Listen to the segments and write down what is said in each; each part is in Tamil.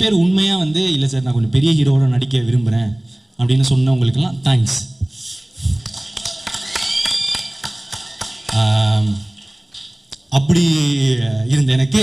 பேர் உண்மையாக வந்து இல்லை சார் நான் கொஞ்சம் பெரிய ஹீரோவோட நடிக்க விரும்புகிறேன் அப்படின்னு சொன்னவங்களுக்கெல்லாம் தேங்க்ஸ் அப்படி இருந்த எனக்கு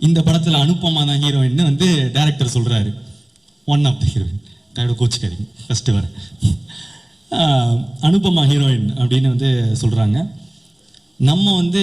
இந்த படத்தில் அனுப்பமா தான் ஹீரோயின்னு வந்து டைரக்டர் சொல்கிறாரு ஒன் ஆஃப் த ஹீரோயின் கையோட கோச்சுக்காரிங்க ஃபஸ்ட்டு வரேன் அனுபமா ஹீரோயின் அப்படின்னு வந்து சொல்கிறாங்க நம்ம வந்து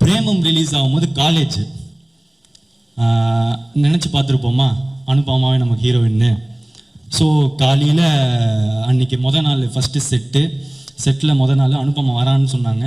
பிரேமம் ரிலீஸ் ஆகும்போது காலேஜ் நினச்சி பார்த்துருப்போமா? அனுபவமாகவே நமக்கு ஹீரோயின்னு ஸோ காலையில் அன்னைக்கு முத நாள் ஃபஸ்ட்டு செட்டு செட்டில் முத நாள் அனுபமா வரான்னு சொன்னாங்க.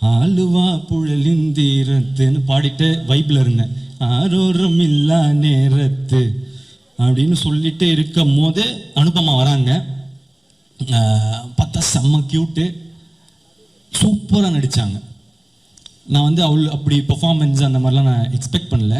அழுவா புழலின் தீரத்துன்னு பாடிட்டு வைப்பில் இருந்தேன். ஆரோரம் இல்லா நேரத்து அப்படின்னு சொல்லிட்டு இருக்கும் போது அனுபமா வராங்க. பார்த்தா செம்ம க்யூட்டு சூப்பராக நடித்தாங்க நான் வந்து அவள் அப்படி பெர்ஃபார்மன்ஸ் அந்த மாதிரிலாம் நான் எக்ஸ்பெக்ட் பண்ணல.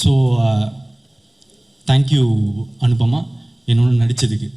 So thank you Anupama. என்னோட நடித்ததுக்கு